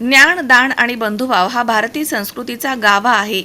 ज्ञान दान आणि बंधुभाव हा भारतीय संस्कृतीचा गावा आहे.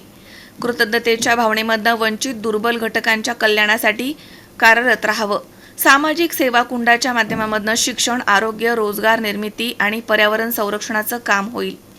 कृतज्ञतेच्या भावनेमधनं वंचित दुर्बल घटकांच्या कल्याणासाठी कार्यरत राहावं. सामाजिक सेवा कुंडाच्या माध्यमामधनं शिक्षण आरोग्य रोजगार निर्मिती आणि पर्यावरण संरक्षणाचं काम होईल.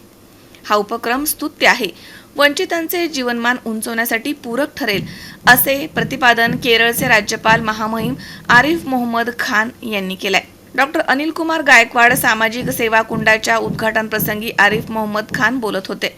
हा उपक्रम स्तुत्य आहे. वंचितांचे जीवनमान उंचवण्यासाठी पूरक ठरेल असे प्रतिपादन केरळचे राज्यपाल महामहिम आरिफ मोहम्मद खान यांनी केलंय. डॉक्टर अनिल कुमार गायकवाड सामाजिक सेवा कुंडाच्या उद्घाटन प्रसंगी आरिफ मोहम्मद खान बोलत होते.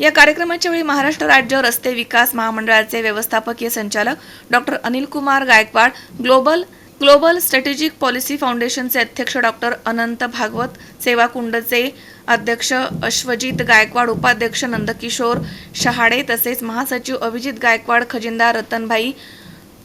या कार्यक्रमाच्या वेळी महाराष्ट्र राज्य रस्ते विकास महामंडळाचे व्यवस्थापकीय संचालक doctor Anil Kumar Gaikwad global global strategic policy फाउंडेशनचे अध्यक्ष डॉक्टर अनंत भागवत सेवा कुंडचे अध्यक्ष अश्वजित गायकवाड उपाध्यक्ष नंदकिशोर शहाडे तसेच महासचिव अभिजित गायकवाड खजिनदार रतनभाई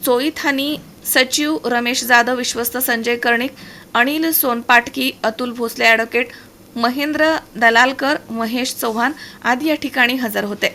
चोईथानी सचिव रमेश जाधव विश्वस्त संजय कर्णिक अनिल सोनपाटकी अतुल भोसले ॲडव्होकेट महेंद्र दलालकर महेश चौहान आदी या ठिकाणी हजर होते.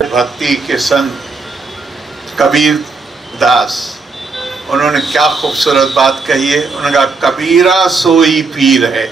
भक्ति के संत कबीर दास उन्होंने क्या खूबसूरत बात कही है उन्होंने कहा कबीरा सोई पीर है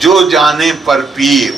जो जाने पर पीर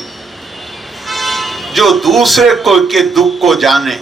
जो दूसरे को के दुख को जाने,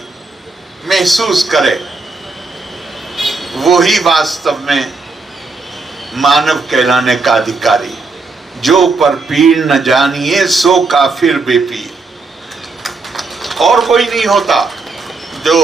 महसूस करे, वही वास्तव में मानव कहलाने का अधिकारी जो पर पीर न जानिए, सो काफिर बेपीर और कोई नहीं होता जो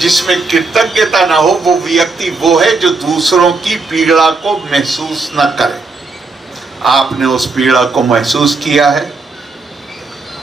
जिसमें कृतज्ञता ना हो, वो व्यक्ति वो है जो दूसरों की पीड़ा को महसूस न करे। आपने उस पीड़ा को महसूस किया है?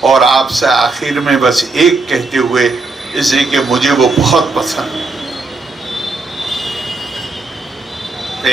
और आपसे आखिर में बस एक कहते हुए इसलिए कि मुझे वो बहुत पसंद है।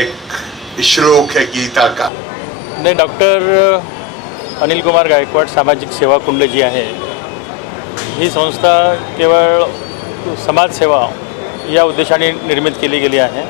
एक श्लोक है गीता का। नाही डॉक्टर अनिल कुमार गायकवाड सामाजिक सेवा कुंड जी आहे. ही संस्था केवळ समाजसेवा या उद्देशाने निर्मित केली गेली आहे.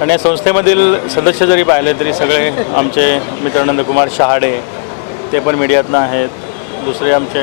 आणि या संस्थेमधील सदस्य जरी पाहिले तरी सगळे आमचे मित्र नंदकुमार शहाडे ते पण मीडियातनं आहेत. दुसरे आमचे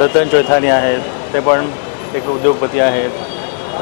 रतन चैथानी आहेत. ते पण एक उद्योगपती आहेत.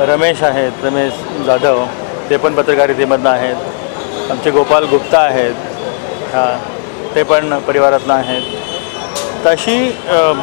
रमेश आहेत रमेश जाधव ते पण पत्रकारितेमधनं आहेत. आमचे गोपाल गुप्ता आहेत. हां ते पण परिवारातनं आहेत. तशी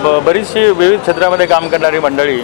ब बरीचशी विविध क्षेत्रामध्ये काम करणारी मंडळी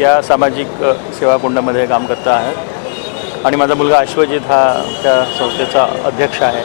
या सामाजिक सेवाकुंडामध्ये काम करता आहेत. आणि माझा मुलगा अश्वजित हा त्या संस्थेचा अध्यक्ष आहे.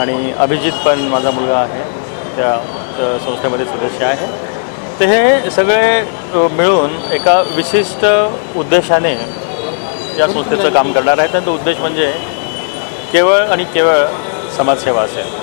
आणि अभिजित पण माझा मुलगा आहे. त्या संस्थेमध्ये सदस्य आहे. तर हे सगळे मिळून एका विशिष्ट उद्देशाने या संस्थेचं काम करणार आहेत. आणि तो उद्देश म्हणजे केवळ आणि केवळ समाजसेवा असेल.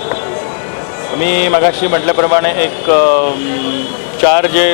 मी मगाशी म्हटल्याप्रमाणे एक चार जे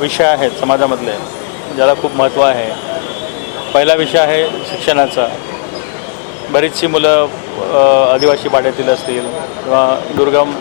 विषय आहेत समाजामधले ज्याला खूप महत्त्व आहे. पहिला विषय आहे शिक्षणाचा. बरीचशी मुलं आदिवासी पाड्यातील असतील किंवा दुर्गम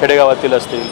खेडेगावातील असतील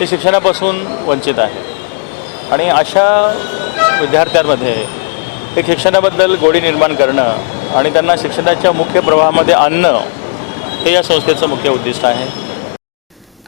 ते शिक्षणापासून वंचित आहेत आणि अशा विद्यार्थ्यांमध्ये एक शिक्षणाबद्दल गोडी निर्माण करणं आणि त्यांना शिक्षणाच्या मुख्य प्रवाहामध्ये आणणं हे या संस्थेचं मुख्य उद्दिष्ट आहे.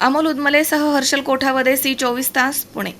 अमोल उदमलेसह हर्षल कोठावदे सी चोवीस तास पुणे.